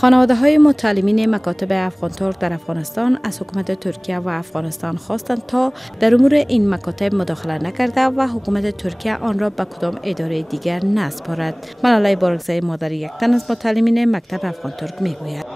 خانواده های متعلمین مکاتب افغان ترک در افغانستان از حکومت ترکیه و افغانستان خواستند تا در امور این مکاتب مداخله نکرده و حکومت ترکیه آن را به کدام اداره دیگر نسپارد. ملاله بارگزای مادر یک تن از متعلمین مکتب افغان ترک می‌گوید.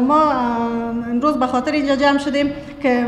ما امروز به خاطر اینجا جمع شدیم که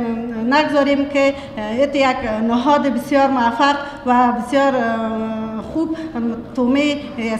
نگذاریم که یک نهاد بسیار موفق و بسیار خوب تومه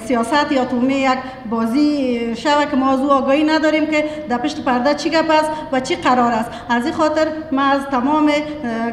سیاست یا تومه یک بازی شوه که موضوع آگاهی نداریم که در پشت پرده چی گپ است و چی قرار است. از این خاطر ما از تمام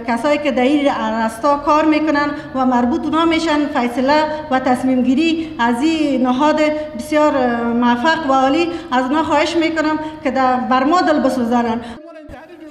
کسایی که در این رستا کار می‌کنن و مربوط اونا میشن فیصله و تصمیم گیری از این نهاد بسیار موفق و عالی از اونا خواهش می‌کنم که در بر ما دل lebaran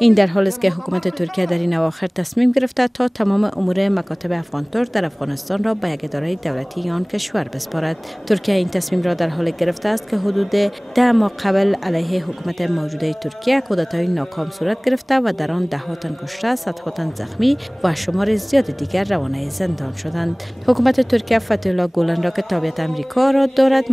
این در حال است که حکومت ترکیه در این اواخر تصمیم گرفته تا تمام امور مکاتب افغان ترک در افغانستان را به یک اداره دولتی آن کشور بسپارد. ترکیه این تصمیم را در حال گرفته است که حدود ده ماه قبل علیه حکومت موجوده ترکیه کودتای ناکام صورت گرفته و در آن ده تن کشته صدها تن زخمی و شمار زیاد دیگر روانه زندان شدند. حکومت ترکیه الله گولن را که تابعیت امریکا را دارد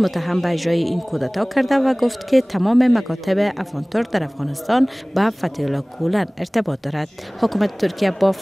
متهم به اجرای این کودتا کرده و گفت که تمام مکاتب افغان ترک در افغانستان به الله گولن ارتباط دارد. حکومت ترکیه با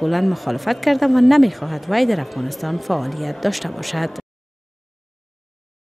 گولن مخالفت کرده و نمی‌خواهد وی در افغانستان فعالیت داشته باشد.